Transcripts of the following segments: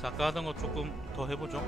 자, 아까 하던 거 조금 더 해보죠.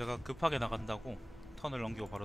제가 급하게 나간다고 턴을 넘기고 바로.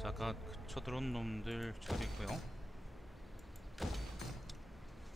자, 아까 쳐들어온 놈들 처리고요.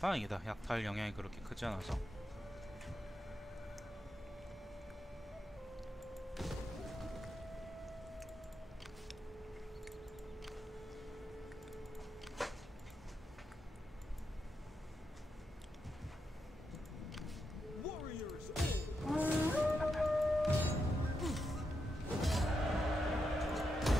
다행이다. 약탈 영향이 그렇게 크지 않아서.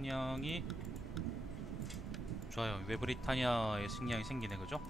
식량이 좋아요. 외브리타니아의 식량이 생기네, 그죠?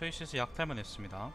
트웨이시스 약탈만 했습니다.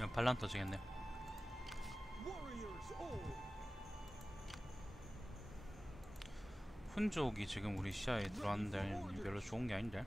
야, 반란 터지겠네. Warriors all. 훈족이 지금 우리 시야에 들어왔는데 별로 좋은 게 아닌데.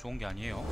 좋은 게 아니에요.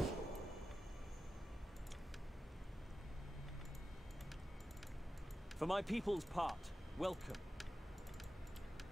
For my people's part, welcome.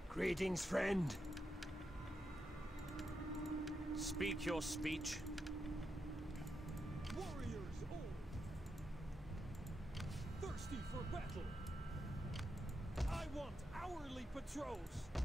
Greetings, friend. Speak your speech. Warriors all. Thirsty for battle. I want hourly patrols.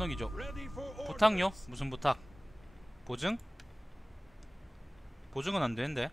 Orders. 부탁요? 무슨 부탁? 보증? 보증은 안 되는데.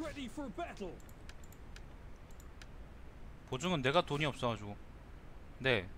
Ready for battle. 보증은 내가 돈이 없어가지고. 네.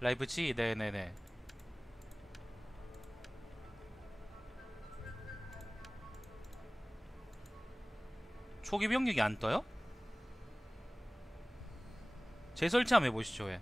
라이브치? 네네네. 초기 병력이 안 떠요? 재설치 한번 해보시죠, 왜.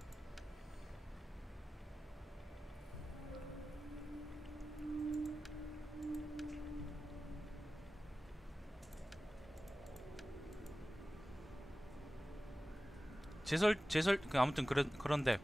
제설 그 아무튼 그런 그런데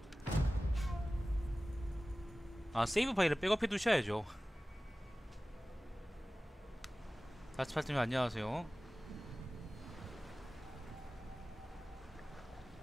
아 세이브 파일을 백업해 두셔야죠. 다스파트님 안녕하세요.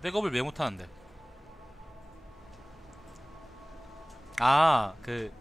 백업을 왜 못하는데? 아, 그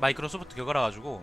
마이크로소프트 그거라 가지고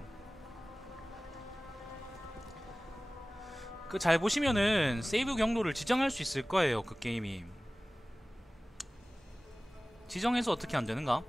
그 잘 보시면은 세이브 경로를 지정할 수 있을 거예요. 그 게임이 지정해서 어떻게 안 되는가?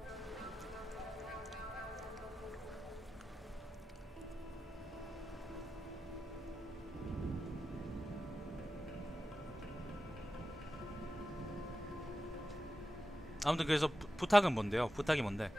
아무튼 그래서 부, 부탁은 뭔데요? 부탁이 뭔데?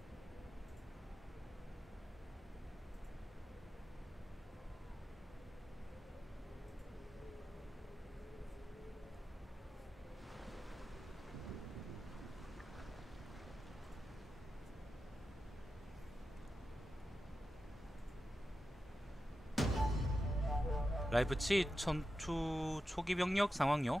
라이프치 전투 초기 병력 상황요.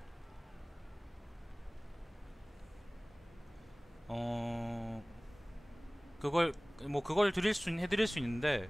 어 그걸 뭐 그걸 드릴 수 있- 해드릴 수 있는데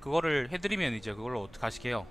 그거를 해드리면 이제 그걸로 어떻게 하시게요?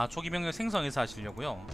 아 초기 병력 생성해서 하시려고요.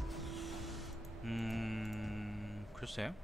음 글쎄.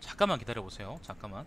잠깐만 기다려 보세요. 잠깐만.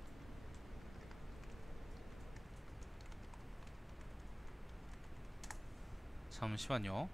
잠시만요.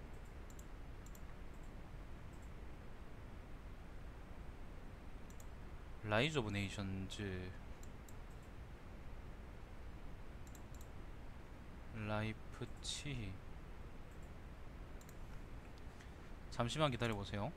Rise of Nations 라이프치 잠시만 기다려 보세요.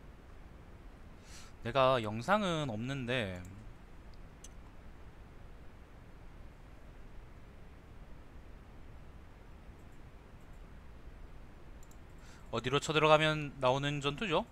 내가 영상은 없는데 어디로 쳐들어가면 나오는 전투죠?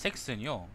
섹스는요.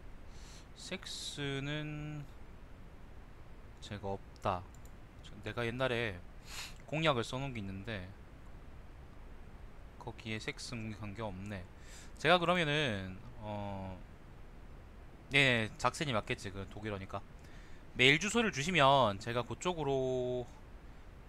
섹스는 제가 없다. 저- 내가 옛날에 공약을 써놓은 게 있는데 거기에 섹스 공격한 게 없네. 제가 그러면은 어, 네 작센이 맞겠지. 그 독일어니까 메일 주소를 주시면 제가 그쪽으로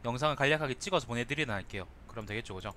영상을 간략하게 찍어서 보내드리나 할게요. 그럼 되겠죠, 그죠?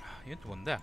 하, 이건 또 뭔데?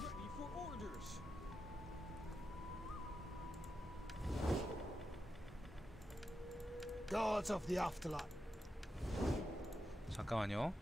Ready for orders. Gods of the afterlife. 잠깐만요.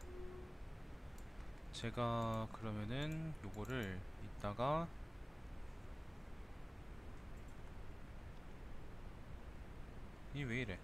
제가 그러면은 요거를 이따가 이 왜 이래?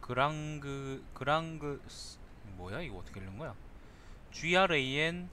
그랑그 그랑그 스- 뭐야 이거 어떻게 읽는 거야? GRAN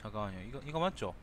잠깐만요. 이거 이거 맞죠?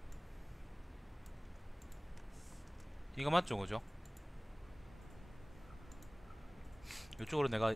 이거 맞죠, 그죠? 이쪽으로 내가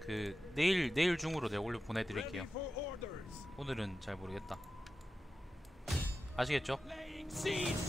그 내일 내일 중으로 내가 올려 보내드릴게요. 오늘은 잘 모르겠다. 아시겠죠?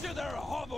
All.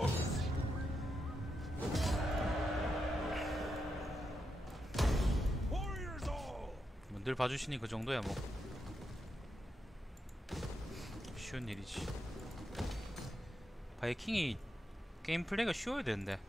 뭐늘 봐주시니 그 정도야 뭐. 쉬운 일이지. 바이킹이 게임 플레이가 쉬워야 되는데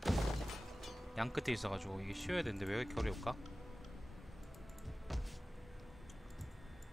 양 끝에 있어가지고 이게 쉬워야 되는데 왜 이렇게 어려울까?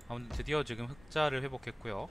아무튼 드디어 지금 흑자를 회복했고요.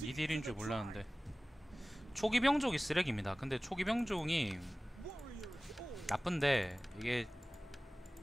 2딜인 줄 몰랐는데. 초기 병종이 쓰레기입니다. 근데 초기 병종이 나쁜데 이게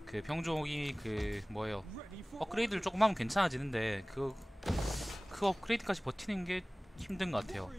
그 병종이 그 뭐예요? 업그레이드를 조금 하면 괜찮아지는데 그, 그 업그레이드까지 버티는 게 힘든 것 같아요.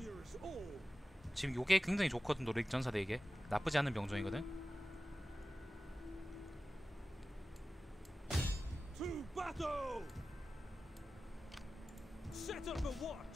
지금 요게 굉장히 좋거든 노력 전사대에게. 나쁘지 않은 병종이거든. Set up a watch!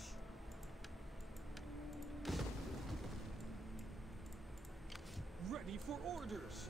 Ready for orders!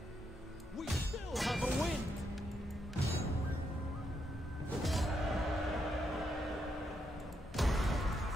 We still have a wind!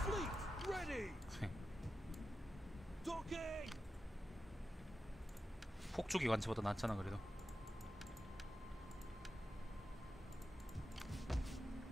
Fleet ready! Docking! 폭주 기관차보다 낫잖아 그래도.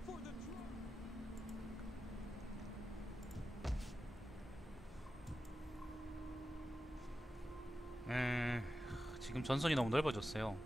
For the tribe! 음 지금 전선이 너무 넓어졌어요.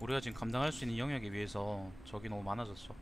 우리가 지금 감당할 수 있는 영역에 비해서 적이 너무 많아졌어.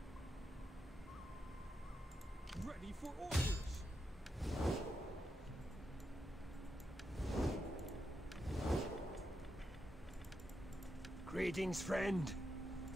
Greetings, friend.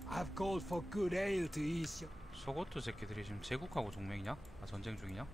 I've called for good ale to ease your. 소고트 새끼들이 지금 제국하고 동맹이냐? 아 전쟁 중이냐?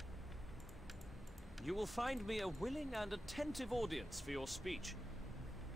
You will find me a willing and attentive audience for your speech.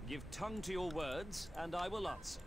Give tongue to your words, and I will answer.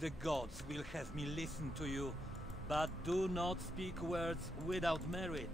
The gods will have me listen to you, but do not speak words without merit.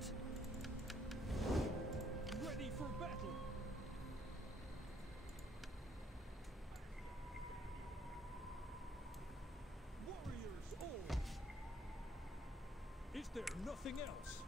There nothing else?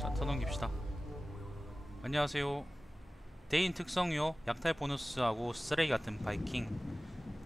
자, 터넘깁시다. 안녕하세요. 대인 특성요, 약탈 보너스하고 쓰레기 같은 바이킹,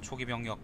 초기 병력.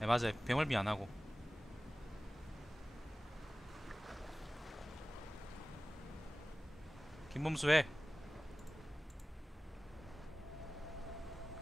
네, 맞아요. 배멀미 안 하고. 김범수 왜?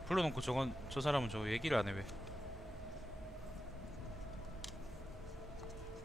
불러놓고 저건 저 사람은 저 얘기를 안 해 왜?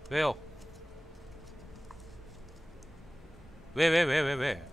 왜요? 왜왜 왜 왜 왜?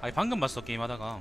아니 방금 봤어 게임 하다가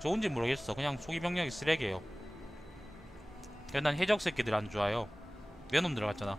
좋은지 모르겠어 그냥 초기 병력이 쓰레기예요 난 해적 새끼들 안 좋아요. 면놈 들어갔잖아.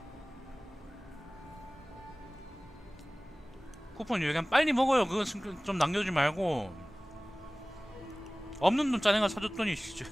쿠폰 유익은 빨리 먹어요. 그거 좀- 좀 남겨주지 말고. 없는 돈 짜내가 사줬더니 진짜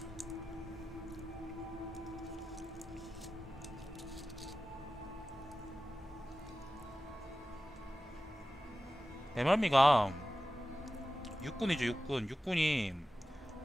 배멀미가 육군이죠 육군. 육군이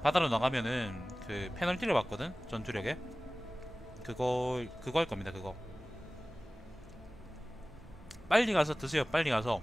바다로 나가면은 그 페널티를 받거든 전투력에 그거 그거 할 겁니다 그거 빨리 가서 드세요 빨리 가서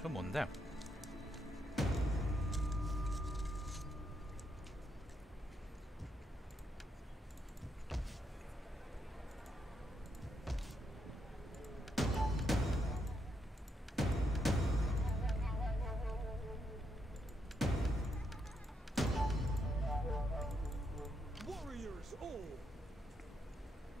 저 뭔데?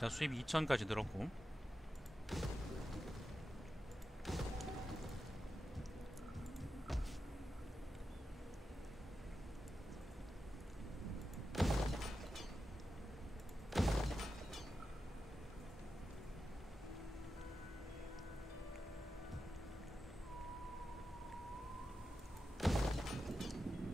자 수입 2천까지 늘었고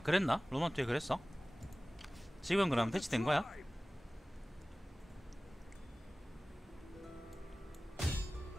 아 그랬나? 로마트에 그랬어? 지금 그럼 패치된 거야?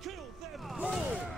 Kill them all!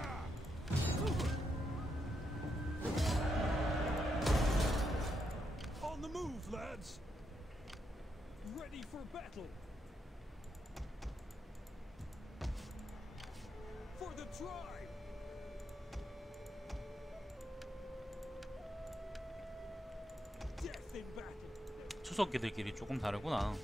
추석기들끼리 조금 다르구나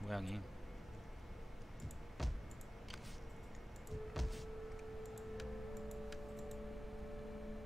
모양이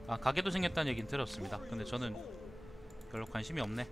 아 가게도 생겼다는 얘긴 들었습니다 근데 저는 별로 관심이 없네!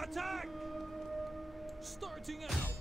Attack! Starting out!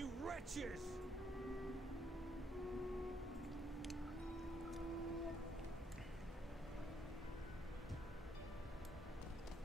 You wretches!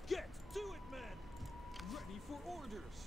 Get to it, men! Ready for orders!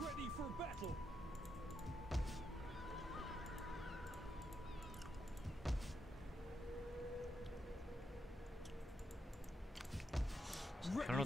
Ready for battle! Ready 별로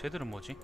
쟤들은 뭐지?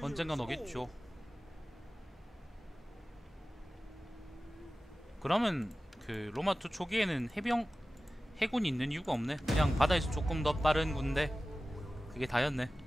언젠간 오겠죠. 그러면 그 로마투 초기에는 해병 해군이 있는 이유가 없네. 그냥 바다에서 조금 더 빠른 군대. 그게 다였네.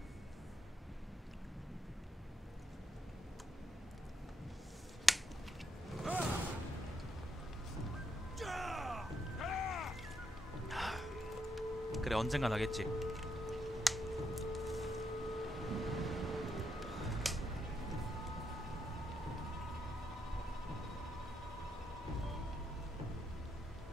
그래 언젠간 하겠지.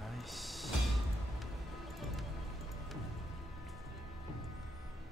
아이씨.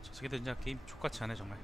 저 새끼들 진짜 게임 족같이 하네 정말.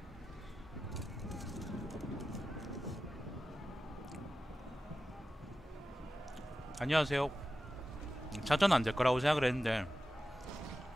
안녕하세요. 음, 자전 안될 거라고 생각을 했는데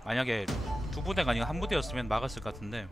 만약에 두 부대가 아니고 한 부대였으면 막았을 것 같은데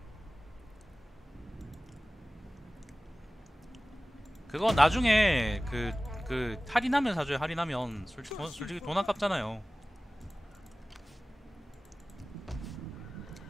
그거 나중에 그, 그 할인하면 사줘요. 할인하면 솔직히 돈, 솔직히 돈 아깝잖아요.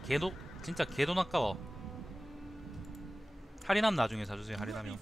개도 진짜 개돈 아까워. 할인하면 나중에 사주세요. 할인하면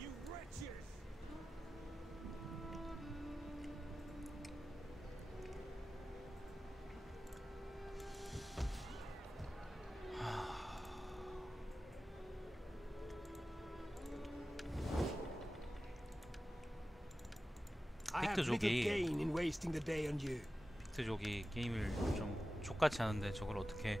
the day on you. 픽트족이 게임을 좀 족같이 하는데 저걸 어떻게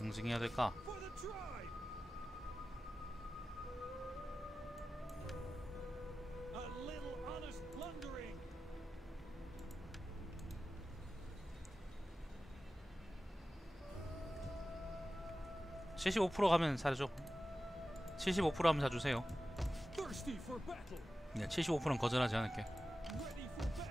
응징해야 될까? For the tribe! A little honest plundering! 75% 가면 사줘. 75% 하면 사주세요. Thirsty for battle! 네, 75%는 거절하지 않을게.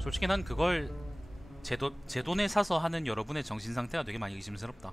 솔직히 난 그걸 제도 제 돈에 사서 하는 여러분의 정신 상태가 되게 많이 의심스럽다.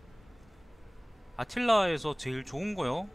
아틸라에서 제일 좋은 거요.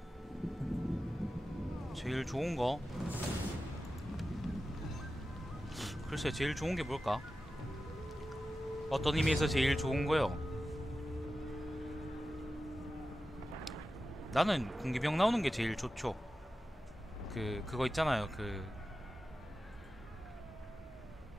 제일 좋은 거. 글쎄 제일 좋은 게 뭘까? 어떤 의미에서 제일 좋은 거요? 나는 공기병 나오는 게 제일 좋죠. 그 그거 있잖아요. 그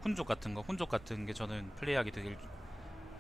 훈족 같은 거, 훈족 같은 게 저는 플레이하기 되게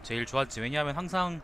제일 좋았지. 왜냐하면 항상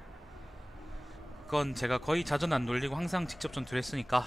그건 제가 거의 자전 안 돌리고 항상 직접 전투를 했으니까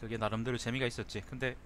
그게 나름대로 재미가 있었지. 근데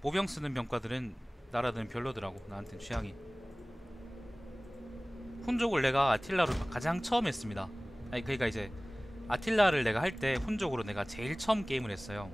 보병 쓰는 병과들은 나라들은 별로더라고. 나한텐 취향이. 훈족을 내가 아틸라로 가장 처음 했습니다. 아니 그러니까 이제 아틸라를 내가 할 때 훈족으로 내가 제일 처음 게임을 했어요.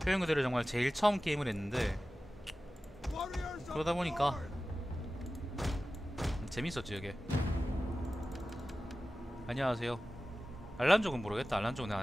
표현 그대로 정말 제일 처음 게임을 했는데 그러다 보니까 재밌었지 이게. 안녕하세요. 알란족은 모르겠다. 알란족은 내가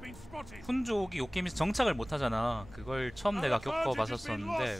been spotted. 훈족이 요 게임에서 정착을 못 하잖아. 그걸 처음 내가 겪어봤었었는데.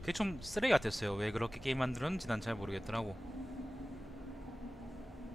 그게 좀 쓰레기 같았어요. 왜 그렇게 게임 만들었는지 난 잘 모르겠더라고.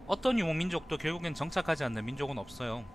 어떤 유목 민족도 결국엔 정착하지 않는 민족은 없어요.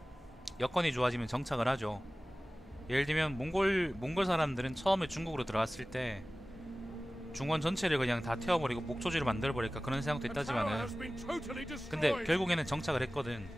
여건이 좋아지면 정착을 하죠. 예를 들면 몽골 몽골 사람들은 처음에 중국으로 들어왔을 때 중원 전체를 그냥 다 태워버리고 목초지로 만들어버릴까 그런 생각도 했다지만은 근데. 결국에는 정착을 했거든.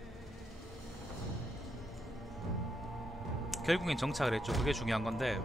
결국엔 정착을 했죠. 그게 중요한 건데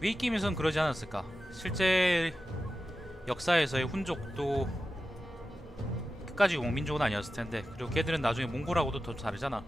위 게임에선 그러지 않았을까? 실제 역사에서의 훈족도 끝까지 원민족은 아니었을 텐데 그리고 걔들은 나중에 몽골하고도 더 다르잖아.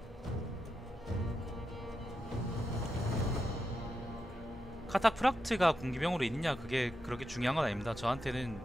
카타프락트가 군기병으로 있느냐 그게 그렇게 중요한 건 아닙니다. 저한테는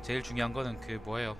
제일 중요한 거는 그 뭐예요?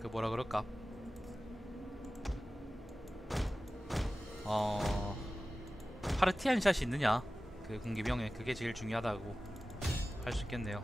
그 뭐라 그럴까? 어 파르티안 샷이 있느냐? 그 군기병에 그게 제일 중요하다고 할 수 있겠네요.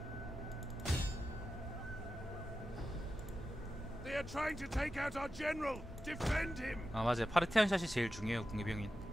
아 맞아요. 파르티안 샷이 제일 중요해요. 군기병인.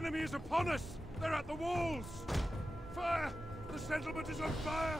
Enemy is upon us. They're at the walls. Fire! The settlement is on fire.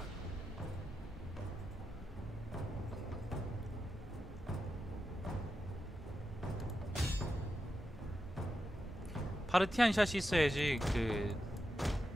파르티안 샷이 있어야지 그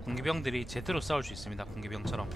군기병들이 제대로 싸울 수 있습니다. 군기병처럼.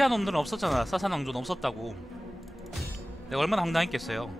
페르시아 놈들은 없었잖아. 사산 왕조는 없었다고. 내가 얼마나 황당했겠어요.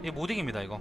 이게 못 이깁니다 이거.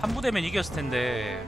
한 부대면 이겼을 텐데.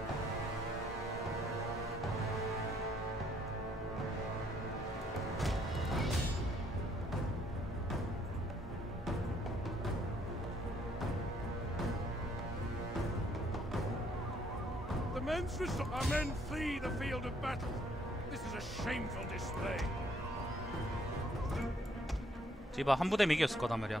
지바 한 부대면 이겼을 거단 말이야.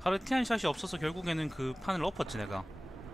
파르티안 샷이 없어서 결국에는 그 판을 엎었지 내가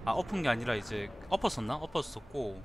아 엎은 게 아니라 이제 엎었었나? 엎었었고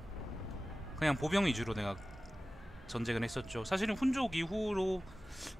그냥 보병 위주로 내가 전쟁을 했었죠 사실은 훈족 이후로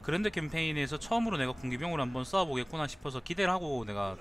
그랜드 캠페인에서 처음으로 내가 군기병으로 한번 쏴보겠구나 싶어서 기대를 하고 내가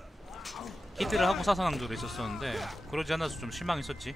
기대를 하고 사선왕조를 했었었는데 그러지 않아서 좀 실망했었지.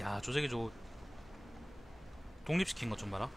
야 조세기 저 독립시킨 것 좀 봐라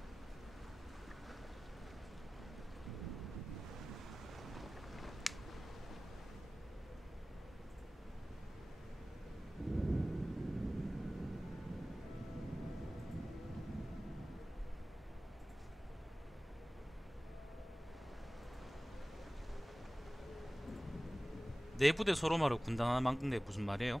네 내부대 서로마로 군당한 만든 게 무슨 말이에요?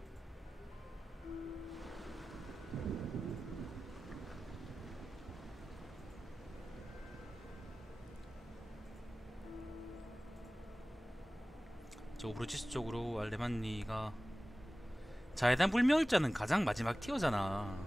저 오브로치스 쪽으로 알레만니가 자해단 불멸자는 가장 마지막 티어잖아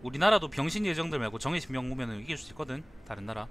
우리나라도 병신 예정들 말고 정의 신명 오면 이길 수 있거든 다른 나라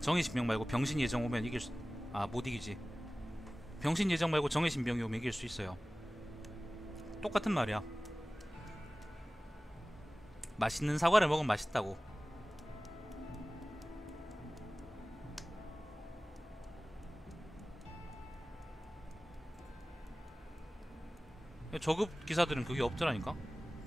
정의 신명 말고 병신 예정 오면 이길 수 아 못 이기지. 병신 예정 말고 정의 신병이 오면 이길 수 있어요. 똑같은 말이야. 맛있는 사과를 먹으면 맛있다고. 저급 기사들은 그게 없더라니까?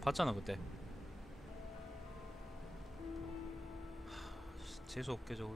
봤잖아 그때. 하, 재수없게 저거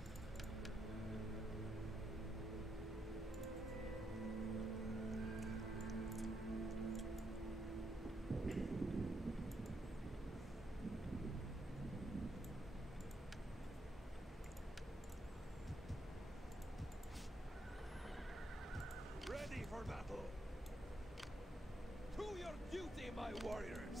duty, my warriors.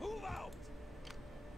Move out.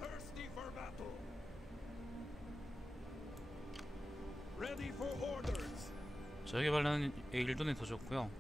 Thirsty for battle. Ready for orders. 저에게 발라는 일돈에 더 좋고요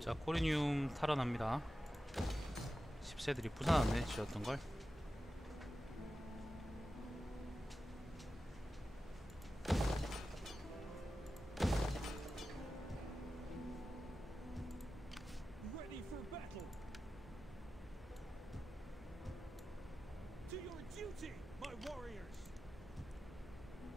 자 코리니움 탈환합니다. 10세들이 부산하네 지었던 걸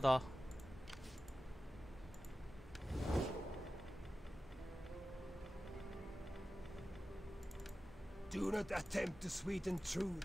부족하다 Do not attempt to sweeten truth.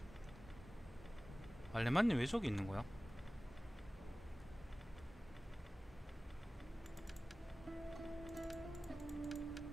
알레만님 왜 저기 있는 거야?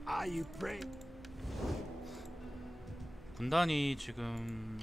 Are you brave? 군단이 지금.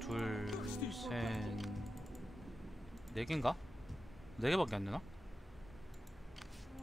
둘, 셋. 네 개인가? 네 개밖에 안 되나?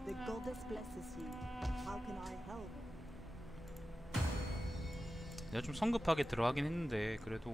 The goddess blesses you. How can I help? 내가 좀 성급하게 들어가긴 했는데 그래도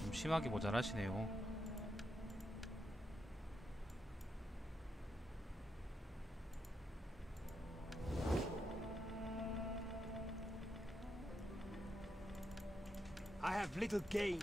좀 심하게 모자라시네요. I have little gain.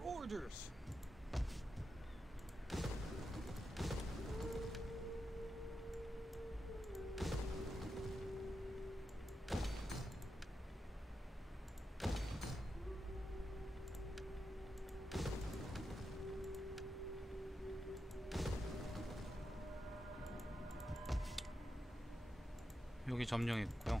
여기 점령했고요.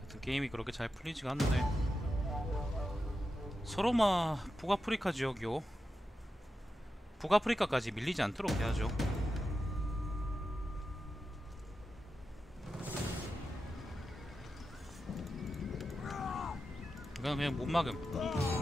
하여튼 게임이 그렇게 잘 풀리지가 않네. 서로마 북아프리카 지역이요. 북아프리카까지 밀리지 않도록 해야죠. 그냥 그냥 못 막음.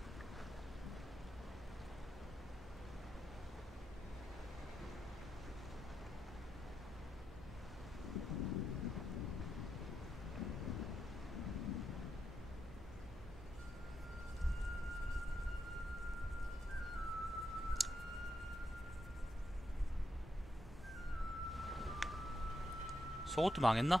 저것도 망했나?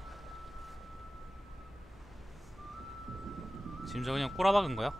지금 저 그냥 꼬라박은 거야?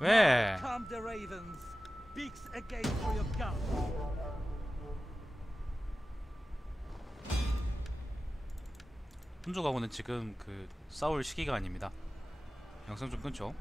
왜? 혼조가고는 지금 그 싸울 시기가 아닙니다. 영상 좀 끊죠.